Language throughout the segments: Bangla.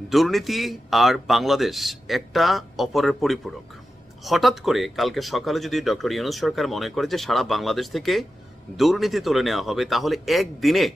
দুর্নীতি আর বাংলাদেশ একটা অপরের পরিপূরক। হঠাৎ করে কালকে সকালে যদি ডক্টর ইউনুস সরকার মনে করে যে সারা বাংলাদেশ থেকে দুর্নীতি তুলে নেওয়া হবে, তাহলে একদিনে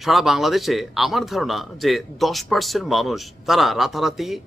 সারা বাংলাদেশে আমার ধারণা যে দশ পার্সেন্ট মানুষ তারা রাতারাতি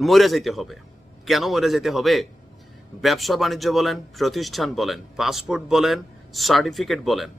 মরে যেতে হবে। কেন মরে যেতে হবে? ব্যবসা বাণিজ্য বলেন, প্রতিষ্ঠান বলেন, পাসপোর্ট বলেন, সার্টিফিকেট বলেন,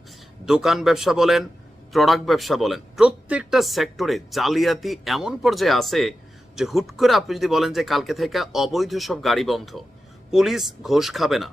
দোকান ব্যবসা বলেন প্রোডাক্ট ব্যবসা বলেন, প্রত্যেকটা সেক্টরে জালিয়াতি এমন পর্যায়ে আছে যে হুট করে আপনি যদি বলেন যে কালকে থেকে অবৈধ সব গাড়ি বন্ধ, পুলিশ ঘোষ খাবে না,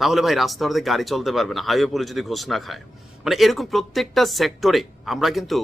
তাহলে ভাই রাস্তাঘাটে গাড়ি চলতে পারবে না হাইওয়ে পুলিশ যদি ঘোষ না খায়। মানে এরকম প্রত্যেকটা সেক্টরে আমরা কিন্তু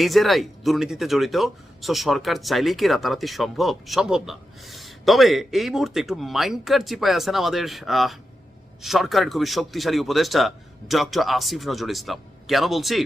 নিজেরাই দুর্নীতিতে জড়িত সো সরকার চাইলেই কি রাতারাতি সম্ভব? সম্ভব না। তবে এই মুহূর্তে একটু মাইন্ড কার্ড চিপায় আছেন আমাদের সরকারের খুবই শক্তিশালী উপদেষ্টা ডক্টর আসিফ নজরুল ইসলাম। কেন বলছি?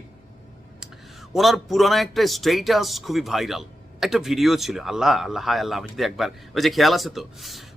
ওনার পুরানো একটা স্টেটাস খুবই ভাইরাল একটা ভিডিও ছিল, আল্লাহ আল্লাহ, হায় আল্লাহ, আমি যদি একবার, ওই যে খেয়াল আছে তো?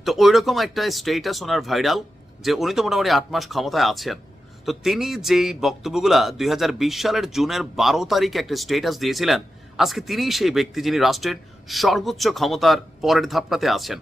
তো ওই রকম একটা স্টেটাস ওনার ভাইরাল যে উনি তো মোটামুটি আট মাস ক্ষমতায় আছেন। তো তিনি যেই বক্তব্যগুলা দুই হাজার বিশ সালের জুনের বারো তারিখ একটা স্টেটাস দিয়েছিলেন, আজকে তিনিই সেই ব্যক্তি যিনি রাষ্ট্রের সর্বোচ্চ ক্ষমতার পরের ধাপটাতে আছেন।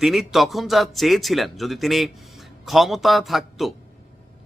তিনি তখন যা চেয়েছিলেন, যদি তিনি ক্ষমতা থাকতো,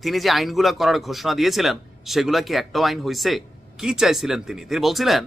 তিনি যে আইনগুলা করার ঘোষণা দিয়েছিলেন, সেগুলা কি একটাও আইন হয়েছে কি চাইছিলেন তিনি? তিনি বলছিলেন,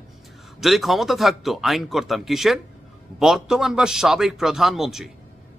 যদি ক্ষমতা থাকতো আইন করতাম কিসের? বর্তমান বা সাবেক প্রধানমন্ত্রী,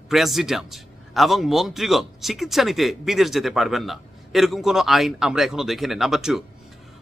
প্রেসিডেন্ট এবং মন্ত্রীগণ চিকিৎসা নিতে বিদেশ যেতে পারবেন না। এরকম কোনো আইন আমরা এখনও দেখিনি। নাম্বার টু,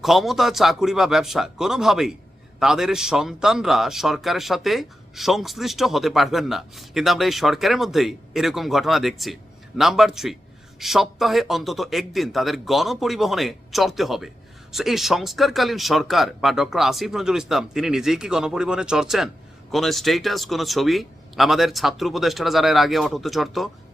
ক্ষমতা, চাকুরি বা ব্যবসা কোনোভাবেই তাদের সন্তানরা সরকারের সাথে সংশ্লিষ্ট হতে পারবেন না। কিন্তু আমরা এই সরকারের মধ্যেই এরকম ঘটনা দেখছি। নাম্বার থ্রি, সপ্তাহে অন্তত একদিন তাদের গণপরিবহনে চড়তে হবে। So, এই সংস্কারকালীন সরকার বা ডক্টর আসিফ নজরুল ইসলাম তিনি নিজেই কি গণপরিবহনে চড়ছেন? কোন স্টেটাস কোন ছবি? আমাদের ছাত্র উপদেষ্টারা যারা এর আগে অটোতে চড়ত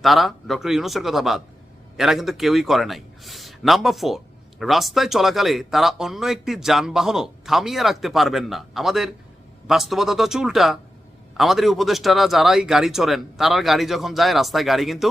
তারা ডক্টর ইউনুসের কথা বাদ এরা কিন্তু কেউই করে নাই। নাম্বার ফোর রাস্তায় চলাকালে তারা অন্য একটি যানবাহনও থামিয়ে রাখতে পারবেন না। আমাদের বাস্তবতা তো চুলটা আমাদের উপদেষ্টারা যারাই গাড়ি চড়েন তারার গাড়ি যখন যায় রাস্তায় গাড়ি কিন্তু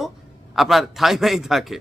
আপনার থাইমেই থাকে।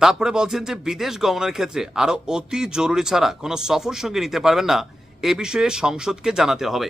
তারপরে বলছেন যে বিদেশ গমনের ক্ষেত্রে আরও অতি জরুরি ছাড়া কোনো সফর সঙ্গে নিতে পারবেন না। এ বিষয়ে সংসদকে জানাতে হবে।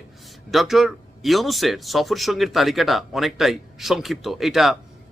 ডক্টর ইউনুসের সফর সঙ্গীর তালিকাটা অনেকটাই সংক্ষিপ্ত। এটা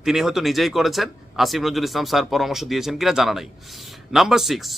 তিনি হয়তো নিজেই করেছেন। আসিফ নজরুল ইসলাম স্যার পরামর্শ দিয়েছেন কিনা জানা নাই। নাম্বার সিক্স,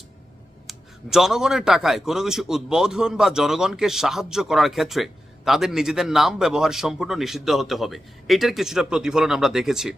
জনগণের টাকায় কোনো কিছু উদ্বোধন বা জনগণকে সাহায্য করার ক্ষেত্রে তাদের নিজেদের নাম ব্যবহার সম্পূর্ণ নিষিদ্ধ হতে হবে। এটার কিছুটা প্রতিফলন আমরা দেখেছি।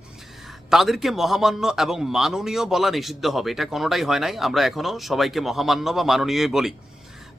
তাদেরকে মহামান্য এবং মাননীয় বলা নিষিদ্ধ হবে। এটা কোনোটাই হয় নাই। আমরা এখনও সবাইকে মহামান্য বা মাননীয়ই বলি।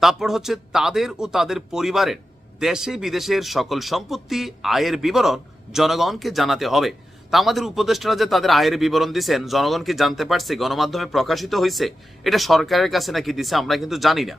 তারপর হচ্ছে তাদের ও তাদের পরিবারের দেশে বিদেশের সকল সম্পত্তি, আয়ের বিবরণ জনগণকে জানাতে হবে। তা আমাদের উপদেষ্টারা যে তাদের আয়ের বিবরণ দিছেন, জনগণকে জানতে পারছে, গণমাধ্যমে প্রকাশিত হয়েছে এটা সরকারের কাছে নাকি দিছে, আমরা কিন্তু জানি না।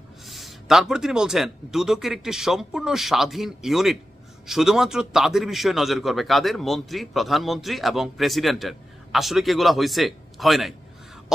তারপর তিনি বলছেন, দুদকের একটি সম্পূর্ণ স্বাধীন ইউনিট শুধুমাত্র তাদের বিষয়ে নজর করবে কাদের? মন্ত্রী, প্রধানমন্ত্রী এবং প্রেসিডেন্টের। আসলে কি এগুলা হয়েছে হয় নাই।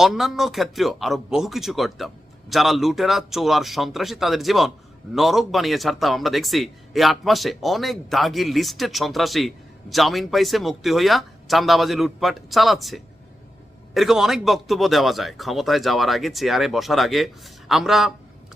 অন্যান্য ক্ষেত্রেও আরও বহু কিছু করতাম। যারা লুটেরা, চোরার সন্ত্রাসী তাদের জীবন নরক বানিয়ে ছাড়তাম। আমরা দেখছি এই আট মাসে অনেক দাগি লিস্টেড সন্ত্রাসী জামিন পাইছে, মুক্তি হইয়া চান্দাবাজি লুটপাট চালাচ্ছে। এরকম অনেক বক্তব্য দেওয়া যায়। ক্ষমতায় যাওয়ার আগে, চেয়ারে বসার আগে। আমরা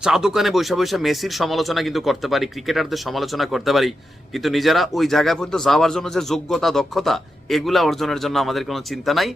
চা দোকানে বৈশা বৈশা মেসির সমালোচনা কিন্তু করতে পারি, ক্রিকেটারদের সমালোচনা করতে পারি, কিন্তু নিজেরা ওই জায়গা পর্যন্ত যাওয়ার জন্য যে যোগ্যতা, দক্ষতা, এগুলা অর্জনের জন্য আমাদের কোনো চিন্তা নাই।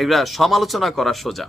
এগুলা সমালোচনা করা সোজা।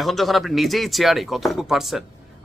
এখন যখন আপনি নিজেই চেয়ারে, কতটুকু পারছেন?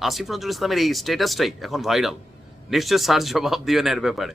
আসিফ নজরুল ইসলামের এই স্টেটাসটাই এখন ভাইরাল নিশ্চয়ই স্যার জবাব দিবেন এর ব্যাপারে।